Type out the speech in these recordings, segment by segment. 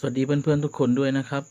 สวัสดีเพื่อนๆทุกคนด้วยนะครับ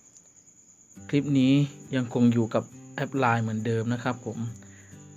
คลิปนี้ยังคงอยู่กับแอป Line เหมือนเดิมนะครับผม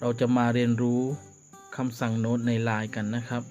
เราจะมาเรียนรู้คำสั่งโน้ตใน Line กันนะครับ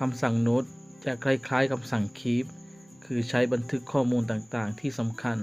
คำสั่งโน้ตจะคล้ายๆคำสั่ง keep คือใช้บันทึกข้อมูลต่างๆ ที่สำคัญ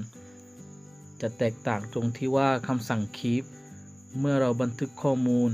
จะแตกต่างตรงที่ว่าคำสั่ง keep เมื่อเราบันทึกข้อมูล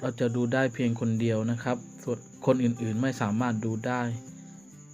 เราจะดูได้เพียงคนเดียวนะครับ ส่วนคนอื่นๆไม่สามารถดูได้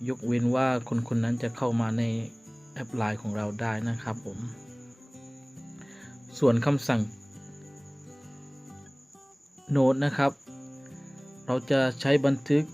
ยกเว้นว่าคนคนนั้นจะเข้ามาในแอปไลน์ของเราได้นะครับผม ส่วนคำสั่งโน้ตนะครับ เราจะใช้บันทึก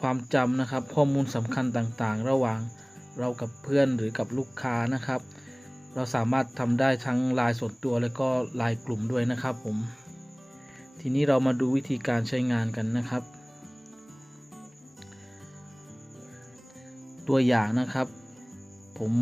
ความจำนะครับ ข้อมูลสำคัญต่างๆ ระหว่างเรากับเพื่อนหรือกับลูกค้านะครับ เราสามารถทำได้ทั้งลน์ส่วนตัวและก็ลน์กลุ่มด้วยนะครับผม ทีนี้เรามาดูวิธีการใช้งานกันนะครับ ตัวอย่างนะครับ ผม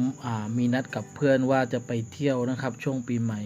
มีนัดกับเพื่อนว่าจะไปเที่ยวนะครับช่วงปีใหม่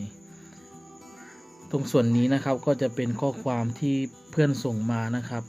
ตรงส่วนนี้นะครับก็จะเป็นข้อความที่เพื่อนส่งมานะครับ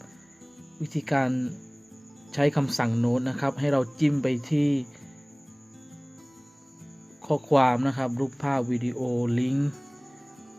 วิธีการใช้คำสั่งโน้ตนะครับ ให้เราจิ้มไปที่ ข้อความนะครับ รูปภาพวิดีโอลิงก์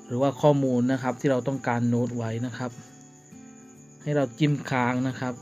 หรือว่าข้อมูลนะครับที่เราต้องการโน้ตไว้นะครับ ให้เราจิ้มค้างนะครับ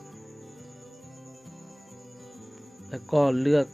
แล้วก็เลือก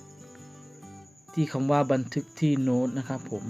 ที่คำว่าบันทึกที่โน้ตนะครับผม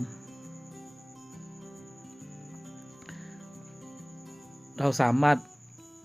เราสามารถ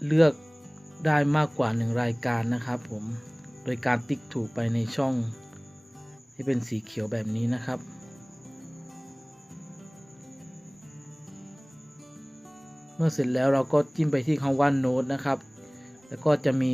เลือกได้มากกว่าหนึ่งรายการนะครับผม โดยการติ๊กถูกไปในช่อง ที่เป็นสีเขียวแบบนี้นะครับ เมื่อเสร็จแล้วเราก็จิ้มไปที่คำว่าโน้ตนะครับ แล้วก็จะมี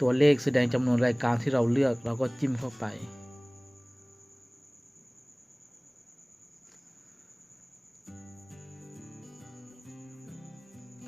ตัวเลขแสดงจำนวนรายการที่เราเลือก เราก็จิ้มเข้าไป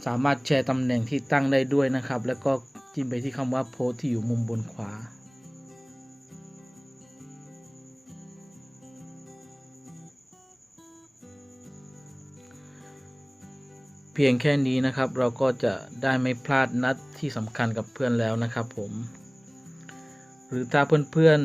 สามารถแชร์ตำแหน่งที่ตั้งได้ด้วยนะครับ แล้วก็จิ้มไปที่คำว่าโพสที่อยู่มุมบนขวา พียงแค่นี้นะครับ เราก็จะได้ไม่พลาดนัดที่สำคัญกับเพื่อนแล้วนะครับผม หรือถ้าเพื่อน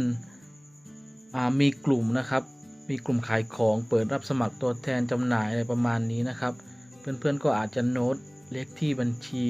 ๆมีกลุ่มนะครับ มีกลุ่มขายของเปิดรับสมัครตัวแทนจำหน่ายอะไรประมาณนี้นะครับ เพื่อนๆก็อาจจะโน้ตเลขที่บัญชี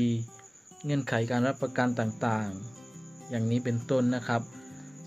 เงื่อนไขการรับประกันต่างๆ อย่างนี้เป็นต้นนะครับ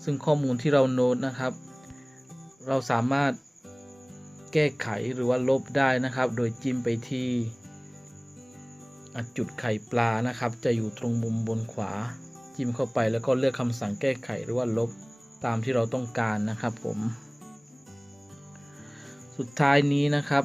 ซึ่งข้อมูลที่เราโน้ตนะครับ เราสามารถแก้ไขหรือว่าลบได้นะครับ โดยจิ้มไปที่ จุดไข่ปลานะครับ จะอยู่ตรงมุมบนขวา จิ้มเข้าไปแล้วก็เลือกคำสั่งแก้ไขหรือว่าลบตามที่เราต้องการนะครับผม สุดท้ายนี้นะครับ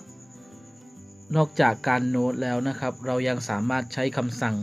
นอกจากการโน้ตแล้วนะครับ เรายังสามารถใช้คำสั่ง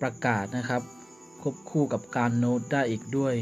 ประกาศนะครับ ควบคู่กับการโน้ตได้อีกด้วย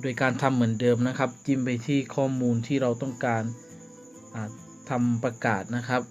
โดยการทำเหมือนเดิมนะครับ จิ้มไปที่ข้อมูลที่เราต้องการทำประกาศนะครับ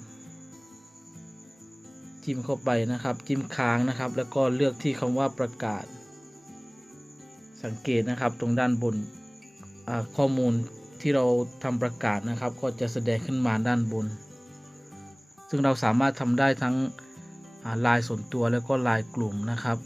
จิ้มเข้าไปนะครับ จิ้มค้างนะครับ แล้วก็เลือกที่คำว่าประกาศ สังเกตนะครับตรงด้านบนข้อมูลที่เราทำประกาศนะครับ ก็จะแสดงขึ้นมาด้านบน ซึ่งเราสามารถทำได้ทั้งลายส่วนตัวแล้วก็ลายกลุ่มนะครับ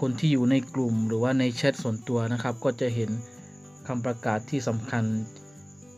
คนที่อยู่ในกลุ่มหรือว่าในแชทส่วนตัวนะครับ ก็จะเห็นคำประกาศที่สำคัญ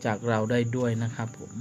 จากเราได้ด้วยนะครับผม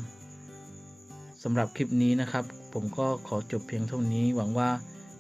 สำหรับคลิปนี้นะครับ ผมก็ขอจบเพียงเท่านี้ หวังว่า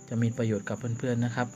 จะมีประโยชน์กับเพื่อนๆนะครับ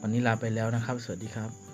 วันนี้ลาไปแล้วนะครับ สวัสดีครับ